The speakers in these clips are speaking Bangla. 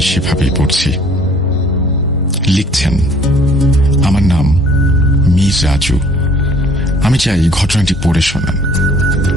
আমি সেভাবেই পড়ছি। লিখছেন, আমার নাম মির রাজু। আমি চাই ঘটনাটি পড়ে শোনান।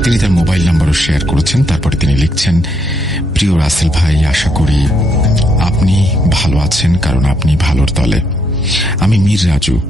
তিনি তার মোবাইল নাম্বারও শেয়ার করেছেন, তারপরে তিনি লিখছেন, প্রিয় রাসেল ভাই, আশা করি আপনি ভালো আছেন, কারণ আপনি ভালোর দলে আমি মীর রাজু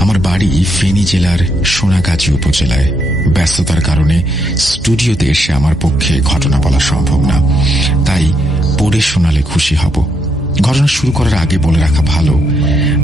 আমার বাড়ি ফেনী জেলার সোনাগাজী উপজেলায়। ব্যস্ততার কারণে স্টুডিওতে এসে আমার পক্ষে ঘটনা বলা সম্ভব না। তাই পড়ে শোনালে খুশি হব। ঘটনা শুরু করার আগে বলে রাখা ভালো,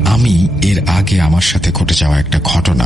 আমি এর আগে আমার সাথে ঘটে যাওয়া একটা ঘটনা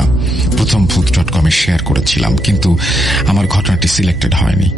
প্রথম ভূত ডট কমে শেয়ার করেছিলাম, কিন্তু আমার ঘটনাটি সিলেক্টেড হয়নি।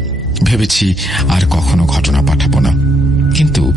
ভেবেছি আর কখনো ঘটনা পাঠাবো না। কিন্তু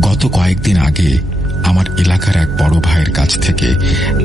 গত কয়েকদিন আগে আমার এলাকার এক বড় ভাইয়ের কাছ থেকে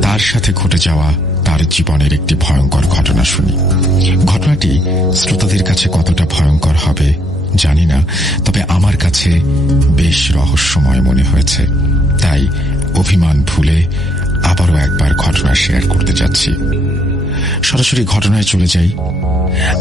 তার সাথে ঘটে যাওয়া তার জীবনের একটি ভয়ঙ্কর ঘটনা শুনি। ঘটনাটি শ্রোতাদের কাছে কতটা ভয়ঙ্কর হবে জানি না, তবে আমার কাছে বেশ রহস্যময় মনে হয়েছে। তাই অভিমান ভুলে আবারও একবার ঘটনা শেয়ার করতে যাচ্ছি। সরাসরি ঘটনায় চলে যাই।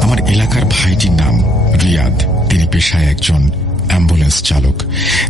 আমার এলাকার ভাইটির নাম রিয়াদ। তিনি পেশায় একজন অ্যাম্বুলেন্স চালক।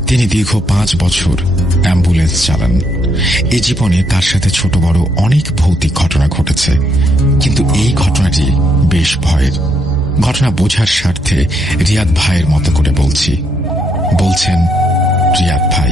তিনি দীর্ঘ পাঁচ বছর অ্যাম্বুলেন্স চালান। এ জীবনে তার সাথে ছোট বড় অনেক ভৌতিক ঘটনা ঘটেছে। কিন্তু এই ঘটনাটি বেশ ভয়ের। ঘটনা বোঝার স্বার্থে রিয়াদ ভাইয়ের মতো করে বলছি। বলছেন রিয়াদ ভাই।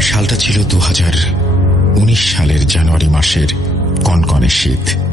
সালটা ছিল দু হাজার উনিশ সালের জানুয়ারি মাসের কনকনে শীত।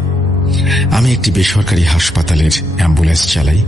আমি একটি বেসরকারি হাসপাতালের অ্যাম্বুলেন্স চালাই।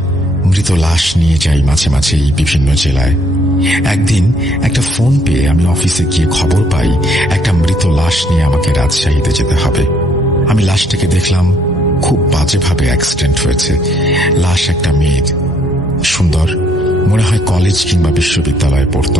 মৃত লাশ নিয়ে যাই মাঝে মাঝেই বিভিন্ন জেলায়। একদিন একটা ফোন পেয়ে আমি অফিসে গিয়ে খবর পাই, একটা মৃত লাশ নিয়ে আমাকে রাজশাহীতে যেতে হবে। আমি লাশটাকে দেখলাম, খুব বাজেভাবে অ্যাক্সিডেন্ট হয়েছে। লাশ একটা মেয়ের। সুন্দর, মনে হয় কলেজ কিংবা বিশ্ববিদ্যালয়ে পড়ত।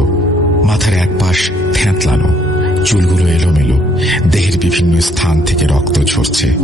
মাথার এক পাশ থ্যাঁতলানো চুলগুলো এলোমেলো। দেহের বিভিন্ন স্থান থেকে রক্ত ঝরছে।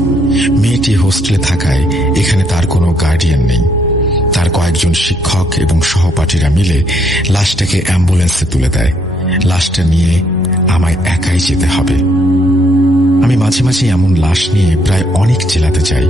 মেয়েটি হোস্টেলে থাকায় এখানে তার কোনো গার্ডিয়ান নেই। তার কয়েকজন শিক্ষক এবং সহপাঠীরা মিলে লাশটাকে অ্যাম্বুলেন্সে তুলে দেয়। লাশটা নিয়ে আমায় একাই যেতে হবে। আমি মাঝে মাঝে এমন লাশ নিয়ে প্রায় অনেক জেলাতে যাই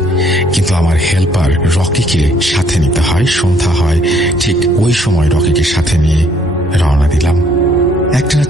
কিন্তু আমার হেল্পার রকিকে সাথে নিতে হয়। সন্ধ্যা হয়, ঠিক ওই সময় রকিকে সাথে নিয়ে রওনা দিলাম।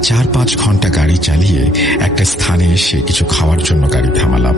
চার পাঁচ ঘণ্টা গাড়ি চালিয়ে একটা স্থানে এসে কিছু খাওয়ার জন্য গাড়ি থামালাম।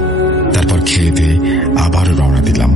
তারপর খেয়ে দিয়ে আবারও রওনা দিলাম।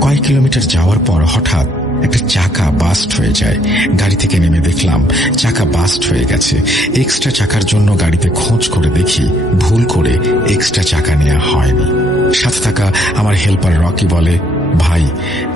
কয়েক কিলোমিটার যাওয়ার পর হঠাৎ একটা চাকা বাস্ট হয়ে যায়। গাড়ি থেকে নেমে দেখলাম চাকা বাস্ট হয়ে গেছে। এক্সট্রা চাকার জন্য গাড়িতে খোঁজ করে দেখি ভুল করে এক্সট্রা চাকা নেওয়া হয়নি। সাথে থাকা আমার হেল্পার রকি বলে, ভাই,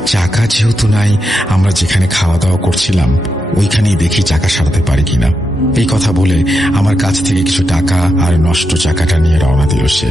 চাকা যেহেতু নাই, আমরা যেখানে খাওয়া দাওয়া করছিলাম, ওইখানেই দেখি চাকা সারাতে পারি কিনা। এই কথা বলে আমার কাছ থেকে কিছু টাকা আর নষ্ট চাকাটা নিয়ে রওনা দিল সে।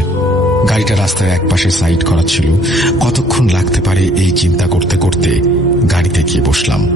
গাড়িটা রাস্তার এক পাশে সাইড করা ছিল। কতক্ষণ লাগতে পারে এই চিন্তা করতে করতে গাড়িতে গিয়ে বসলাম।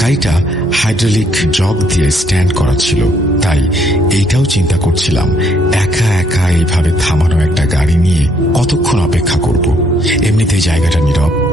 গাড়িটা হাইড্রোলিক জগ দিয়ে স্ট্যান্ড করা ছিল। তাই এইটাও চিন্তা করছিলাম, একা একা এইভাবে থামানো একটা গাড়ি নিয়ে কতক্ষণ অপেক্ষা করব। এমনিতে জায়গাটা নীরব।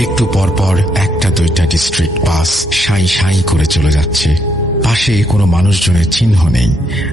একটু পর পর একটা দুইটা ডিস্ট্রিক্ট বাস সাই সাই করে চলে যাচ্ছে। পাশে কোনো মানুষজনের চিহ্ন নেই।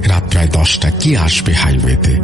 রাত প্রায় দশটা, কি আসবে হাইওয়েতে?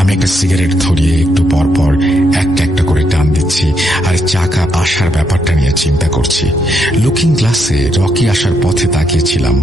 আমি একটা সিগারেট ধরিয়ে একটু পর পর একটা একটা করে টান দিচ্ছি আর চাকা আসার ব্যাপারটা নিয়ে চিন্তা করছি। লুকিং গ্লাসে রকি আসার পথে তাকিয়েছিলাম।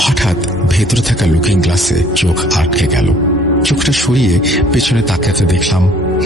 হঠাৎ ভেতরে থাকা লুকিং গ্লাসে চোখ আটকে গেল। চোখটা সরিয়ে পেছনে তাকাতে দেখলাম,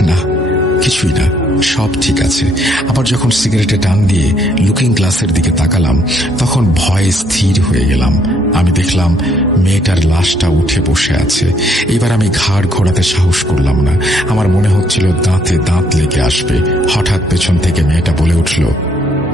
না কিছুই না, সব ঠিক আছে। আবার যখন সিগারেটে টান দিয়ে লুকিং গ্লাসের দিকে তাকালাম, তখন ভয়ে স্থির হয়ে গেলাম। আমি দেখলাম মেয়েটার লাশটা উঠে বসে আছে। এবার আমি ঘাড় ঘোরাতে সাহস করলাম না। আমার মনে হচ্ছিল দাঁতে দাঁত লেগে আসবে। হঠাৎ পেছন থেকে মেয়েটা বলে উঠল,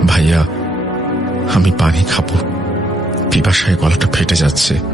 ভাইয়া, আমি পানি খাব। পিপাসায় গলাটা ফেটে যাচ্ছে।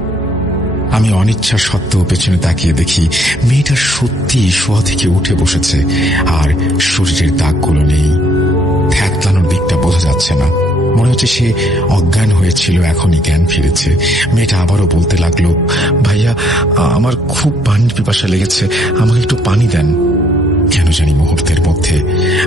আমি অনিচ্ছা সত্ত্বেও পেছনে তাকিয়ে দেখি মেয়েটা সত্যি শোয়া থেকে উঠে বসেছে, আর শরীরের দাগগুলো নেই। থ্যাতলানোর দিকটা বোঝা যাচ্ছে না। মনে হচ্ছে সে অজ্ঞান হয়েছিল, এখনই জ্ঞান ফিরেছে। মেয়েটা আবারও বলতে লাগল, ভাইয়া, আমার খুব পানি পিপাসা লেগেছে, আমাকে একটু পানি দেন। কেন জানি মুহূর্তের মধ্যে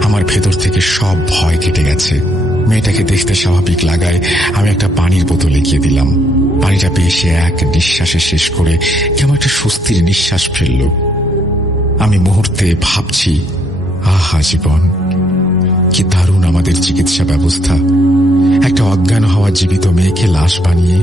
আমার ভেতর থেকে সব ভয় কেটে গেছে। মেয়েটাকে দেখতে স্বাভাবিক লাগায় আমি একটা পানির বোতল এগিয়ে দিলাম। পানিটা পেয়ে সে এক নিঃশ্বাসে শেষ করে কেমন একটা স্বস্তির নিঃশ্বাস ফেলল। আমি মুহূর্তে ভাবছি, আহা জীবন, কি দারুণ আমাদের চিকিৎসা ব্যবস্থা। একটা অজ্ঞান হওয়া জীবিত মেয়েকে লাশ বানিয়ে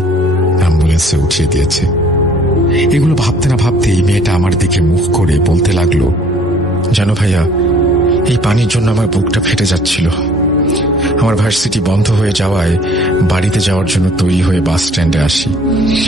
অ্যাম্বুলেন্সে উঠিয়ে দিয়েছে। এগুলো ভাবতে না ভাবতেই মেয়েটা আমার দিকে মুখ করে বলতে লাগল, জানো ভাইয়া, এই পানির জন্য আমার বুকটা ফেটে যাচ্ছিল। আমার ভার্সিটি বন্ধ হয়ে যাওয়ায় বাড়িতে যাওয়ার জন্য তৈরি হয়ে বাস স্ট্যান্ডে আসি।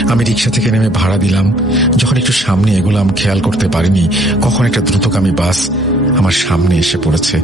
আমি রিক্সা থেকে নেমে ভাড়া দিলাম। যখন একটু সামনে এগোলাম খেয়াল করতে পারিনি, কখন একটা দ্রুতগামী বাস আমার সামনে এসে পড়েছে।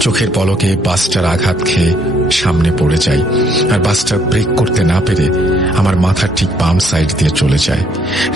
চোখের পলকে বাসটার আঘাত খেয়ে সামনে পড়ে যাই। আর বাসটা ব্রেক করতে না পেরে আমার মাথার ঠিক বাম সাইড দিয়ে চলে যায়।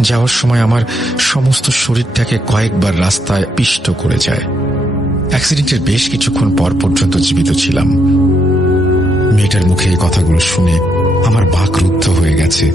যাওয়ার সময় আমার সমস্ত শরীরটাকে কয়েকবার রাস্তায় পিষ্ট করে যায়। অ্যাক্সিডেন্টের বেশ কিছুক্ষণ পর পর্যন্ত জীবিত ছিলাম। মেয়েটার মুখে এই কথাগুলো শুনে আমার বাক রুদ্ধ হয়ে গেছে।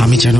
আমি যেন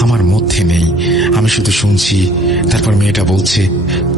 আমার মধ্যে নেই। আমি শুধু শুনছি, তারপর মেয়েটা বলছে,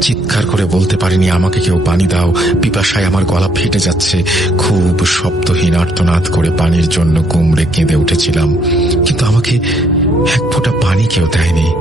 চিৎকার করে বলতে পারিনি, আমাকে কেউ পানি দাও। পিপাসায় আমার গলা ফেটে যাচ্ছে। খুব শব্দহীন আর্তনাদ করে পানির জন্য কুমড়ে কেঁদে উঠেছিলাম। কিন্তু আমাকে এক ফোঁটা পানি কেউ দেয়নি।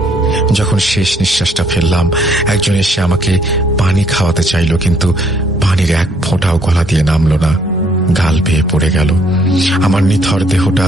যখন শেষ নিঃশ্বাসটা ফেললাম, একজন এসে আমাকে পানি খাওয়াতে চাইলো, কিন্তু পানির এক ফোঁটাও গলা দিয়ে নামলো না। গাল বেয়ে পড়ে গেল। আমার নিথর দেহটা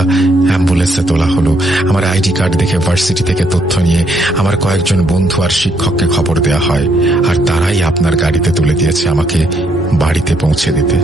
অ্যাম্বুলেন্সে তোলা হলো। আমার আইডি কার্ড দেখে ভার্সিটি থেকে তথ্য নিয়ে আমার কয়েকজন বন্ধু আর শিক্ষককে খবর দেয়া হয়। আর তারাই আপনার গাড়িতে তুলে দিয়েছে আমাকে বাড়িতে পৌঁছে দিতে।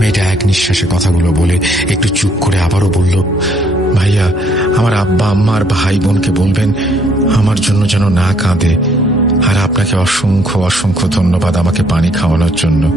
মেয়েটা এক নিঃশ্বাসে কথাগুলো বলে একটু চুপ করে আবারও বলল, ভাইয়া, আমার আব্বা, আম্মা আর ভাই বোনকে বলবেন, আমার জন্য যেন না কাঁদে। আর আপনাকে অসংখ্য অসংখ্য ধন্যবাদ আমাকে পানি খাওয়ানোর জন্য।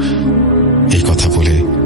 এই কথা বলে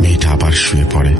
মেয়েটা আবার শুয়ে পড়ে।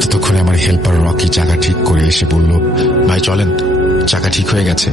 ততক্ষণে আমার হেল্পার রকি চাকা ঠিক করে এসে বলল, ভাই, চলেন। চাকা ঠিক হয়ে গেছে।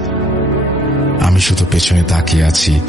আমি শুধু পেছনে তাকিয়ে আছি।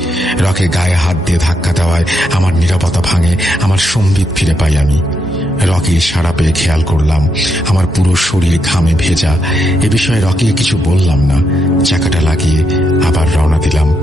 রকে গায়ে হাত দিয়ে ধাক্কা দেওয়ায় আমার নিরাপত্তা ভাঙে, আমার সম্বিত ফিরে পাই আমি। রকি সারা পেয়ে খেয়াল করলাম, আমার পুরো শরীর ঘামে ভেজা। এ বিষয়ে রকিকে কিছু বললাম না। চাকাটা লাগিয়ে আবার রওনা দিলাম।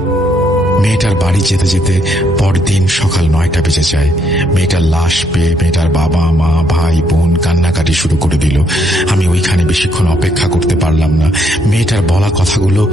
মেয়েটার বাড়ি যেতে যেতে পরদিন সকাল নয়টা বেজে যায়। মেয়েটার লাশ পেয়ে মেয়েটার বাবা, মা, ভাই, বোন কান্নাকাটি শুরু করে দিল। আমি ওইখানে বেশিক্ষণ অপেক্ষা করতে পারলাম না। মেয়েটার বলা কথাগুলো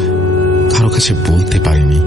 কারও কাছে বলতে পারিনি।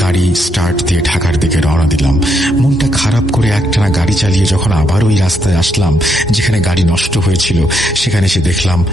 গাড়ি স্টার্ট দিয়ে ঢাকার দিকে রওনা দিলাম। মনটা খারাপ করে একটানা গাড়ি চালিয়ে যখন আবার ওই রাস্তায় আসলাম, যেখানে গাড়ি নষ্ট হয়েছিল, সেখানে এসে দেখলাম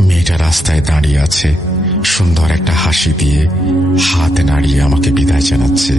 মেয়েটা রাস্তায় দাঁড়িয়ে আছে। সুন্দর একটা হাসি দিয়ে হাত নাড়িয়ে আমাকে বিদায় জানাচ্ছে।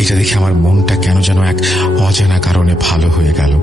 এটা দেখে আমার মনটা কেন যেন এক অজানা কারণে ভালো হয়ে গেল।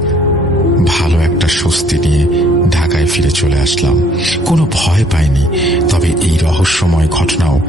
ভালো একটা স্বস্তি নিয়ে ঢাকায় ফিরে চলে আসলাম। কোনো ভয় পাইনি, তবে এই রহস্যময় ঘটনাও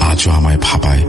আজও আমায় ভাবায়।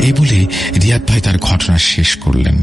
এই বলে রিয়াদ ভাই তার ঘটনা শেষ করলেন।